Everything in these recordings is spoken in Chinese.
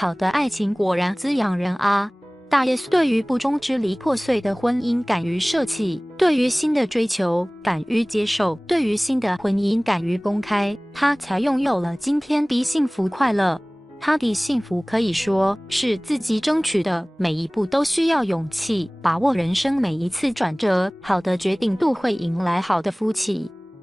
好的爱情果然滋养人啊！大 S 对于不忠支离破碎的婚姻敢于舍弃，对于新的追求敢于接受，对于新的婚姻敢于公开，她才拥有了今天的幸福快乐。她的幸福可以说是自己争取的，每一步都需要勇气，把握人生每一次转折，好的决定都会迎来好的夫妻。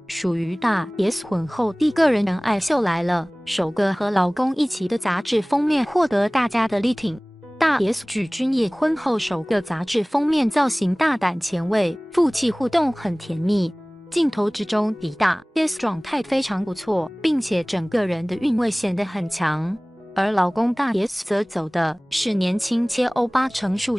属于大 S 婚后第个人人爱秀来了，首个和老公一起的杂志封面获得大家的力挺。大 S 举君业婚后首个杂志封面造型大胆前卫，夫妻互动很甜蜜。镜头之中的大 S 状态非常不错，并且整个人的韵味显得很强。而老公大 S 则走的是年轻且欧巴成熟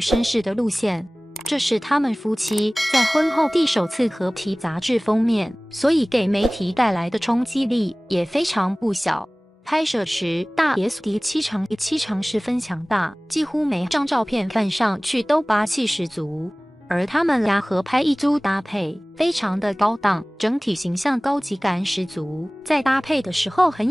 绅士的路线。这是他们夫妻在婚后第首次合体杂志封面，所以给媒体带来的冲击力也非常不小。拍摄时，大 S 的气场气场十分强大，几乎每张照片看上去都霸气十足。而他们俩合拍一组搭配，非常的高档，整体形象高级感十足，在搭配的时候很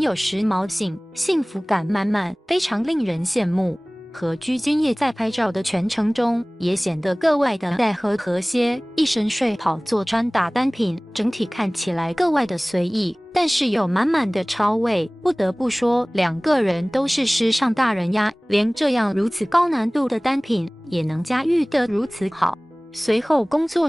有时髦性，幸福感满满，非常令人羡慕。和鞠婧祎在拍照的全程中，也显得格外的带和和谐。一身睡袍做穿搭单品，整体看起来格外的随意，但是有满满的超味。不得不说，两个人都是时尚大人呀，连这样如此高难度的单品也能驾驭得如此好。随后，工作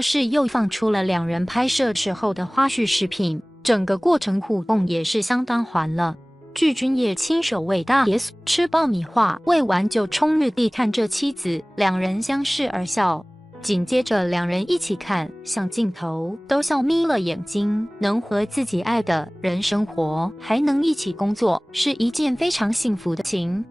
室又放出了两人拍摄时候的花絮视频，整个过程互动也是相当欢乐。具君业亲手为大 S 吃爆米花，喂完就冲日地看着妻子，两人相视而笑。紧接着，两人一起看向镜头，都笑眯了眼睛。能和自己爱的人生活，还能一起工作，是一件非常幸福的情。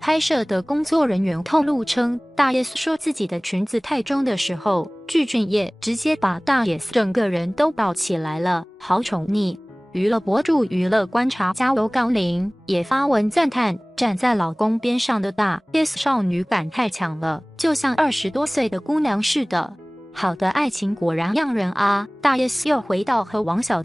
拍摄的工作人员透露称，大 S 说自己的裙子太重的时候，具俊晔直接把大 S 整个人都抱起来了，好宠溺。娱乐博主娱乐观察加油杠铃也发文赞叹，站在老公边上的大 S 少女感太强了，就像二十多岁的姑娘似的。好的爱情果然让人啊！大 S 又回到和王小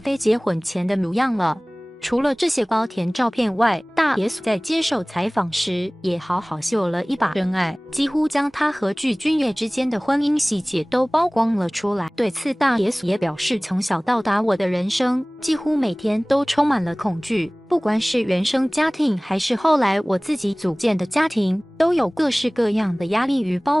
飞结婚前的模样了。除了这些高甜照片外，大 S 在接受采访时也好好秀了一把真爱，几乎将她和具俊晔之间的婚姻细节都曝光了出来。对此，大 S 也表示，从小到大，我的人生几乎每天都充满了恐惧，不管是原生家庭，还是后来我自己组建的家庭，都有各式各样的压力与包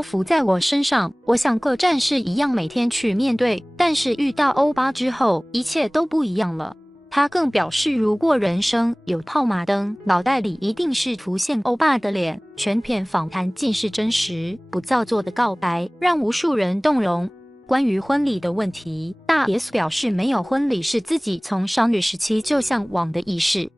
袱在我身上，我像个战士一样每天去面对。但是遇到欧巴之后，一切都不一样了。他更表示，如果人生有套马灯，脑袋里一定是浮现欧巴的脸。全片访谈尽是真实、不造作的告白，让无数人动容。关于婚礼的问题，大 S 表示，没有婚礼是自己从少女时期就向往的仪式，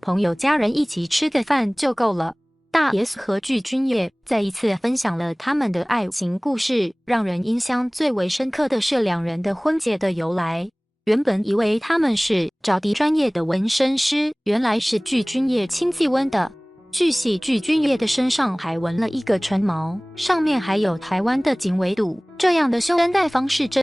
朋友家人一起吃个饭就够了。大 S 和具俊晔再一次分享了他们的爱情故事，让人印象最为深刻的是两人的婚结的由来。原本以为他们是找的专业的纹身师，原来是具君晔亲自纹的。据悉，具君晔的身上还纹了一个唇毛，上面还有台湾的经纬度。这样的秀恩爱方式，真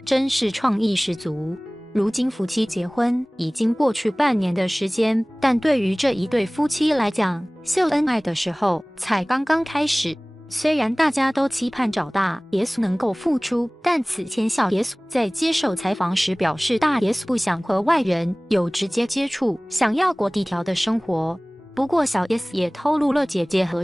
真是创意十足。如今夫妻结婚已经过去半年的时间，但对于这一对夫妻来讲，秀恩爱的时候才刚刚开始。虽然大家都期盼找大 S 能够复出，但此前小 S 在接受采访时表示，大 S 不想和外人有直接接触，想要过低调的生活。不过小 S 也透露了姐姐和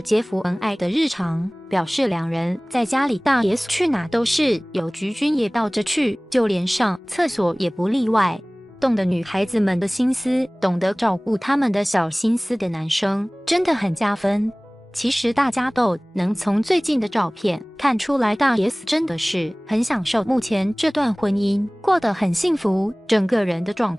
姐夫恩爱的日常，表示两人在家里大 S 去哪都是有菊君也抱着去，就连上厕所也不例外。懂得女孩子们的心思，懂得照顾她们的小心思的男生，真的很加分。其实大家都能从最近的照片看出来，大 S 真的是很享受目前这段婚姻，过得很幸福，整个人的状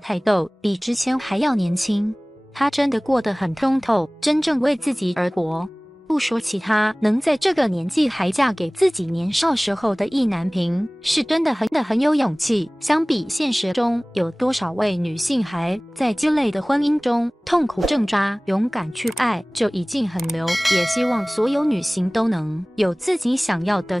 态都比之前还要年轻。她真的过得很通透，真正为自己而活。不说其他，能在这个年纪还嫁给自己年少时候的意难平，是真的很的很有勇气。相比现实中有多少位女性还在鸡肋的婚姻中痛苦挣扎，勇敢去爱就已经很牛。也希望所有女性都能有自己想要的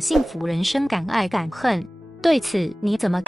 幸福人生，敢爱敢恨。对此你怎么？